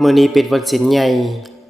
มื้อนี้เป็นวันศีลใหญ่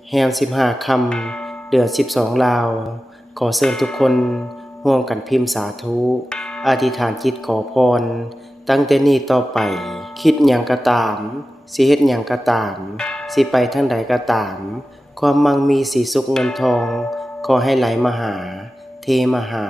แฮม15ค่ำเดือน12ลาว ขอเชิญทุกคนร่วมกันพิมพ์สาธุ อธิษฐานจิตขอพร ตั้งแต่นี้ต่อไป คิดหยังก็ตาม สิเฮ็ดหยังก็ตาม สิไปทางใดก็ตาม ความมั่งมีสีสุขเงินทอง ขอให้ไหลมาหา เทมาหา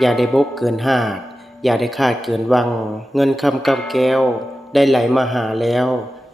อย่าได้บกเกินหาด อย่าได้ขาดเกินวัง เงินคำกำแก้ว ได้ไหลมาหาแล้ว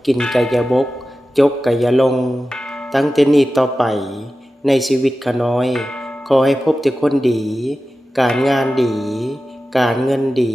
กินกะอยบก จกกะยาลง ตั้งแต่นี้ต่อไป ในชีวิตขน้อย ขอให้พบแต่คนดี การงานดี การเงินดี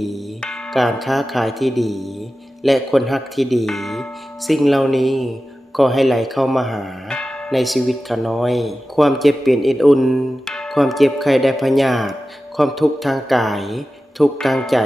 การค้าขายที่ดี และคนฮักที่ดี สิ่งเหล่านี้ก็ให้ไหลเข้ามาหาในชีวิตขน้อย ความเจ็บเปลี่ยนอินอุ่น ความเจ็บไข้ได้พยาธิความทุกข์ทางกาย ทุกข์ทางใจ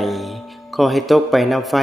ขอให้ตกไปน้ำไฟ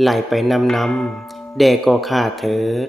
ไหลไปน้ำน้ำแด่ก็ข้าเถิด